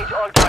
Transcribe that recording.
engage all